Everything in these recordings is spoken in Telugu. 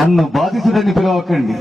నన్ను బాధితుడని పిలవకండి.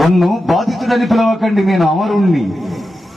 నన్ను బాధితుడని పిలవకండి నేను అమరుణ్ణి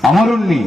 అమరుణ్ణి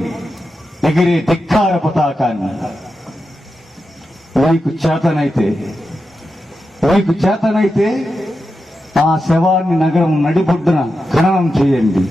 ఎగిరే ధిక్కార పతాకాన్ని వైకు చేతనైతే వైపు చేతనైతే ఆ శవాన్ని నగరం నడిబొడ్డున ఖననం చేయండి.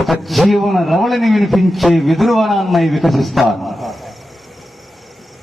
ఒక జీవన రవళిని వినిపించే విదురువనాన్నై వికసిస్తాను.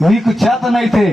మీకు చేతనైతే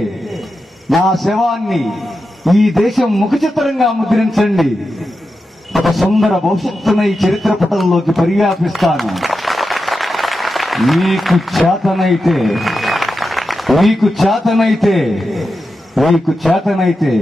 నా శవాన్ని ఈ దేశం ముఖచిత్రంగా ముద్రించండి. ఒక సుందర భవిష్యత్తునై చరిత్ర పటంలోకి పర్యాపిస్తాను. మీకు చేతనైతే మీకు చేతనైతే మీకు చేతనైతే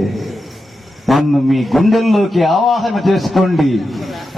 నన్ను మీ గుండెల్లోకి ఆవాహన చేసుకోండి.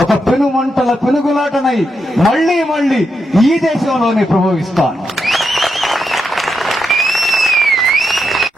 ఒక పెనుమంటల పెనుగులాటనై మళ్ళీ మళ్ళీ ఈ దేశంలోనే ప్రభవిస్తాను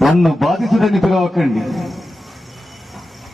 నన్ను బాధితుడని పిలవకండి.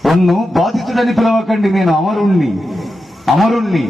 నన్ను బాధితుడని పిలవకండి నేను అమరుణ్ణి అమరుణ్ణి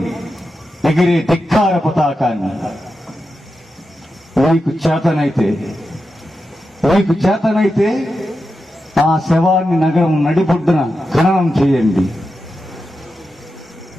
ఎగిరే ధిక్కార పతాకాన్ని వైకు చేతనైతే వైకు చేతనైతే ఆ శవాన్ని నగరం నడిబొడ్డున ఖననం చేయండి.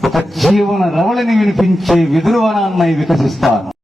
ఒక జీవన రవళిని వినిపించే విదురువనాన్నై వికసిస్తాను.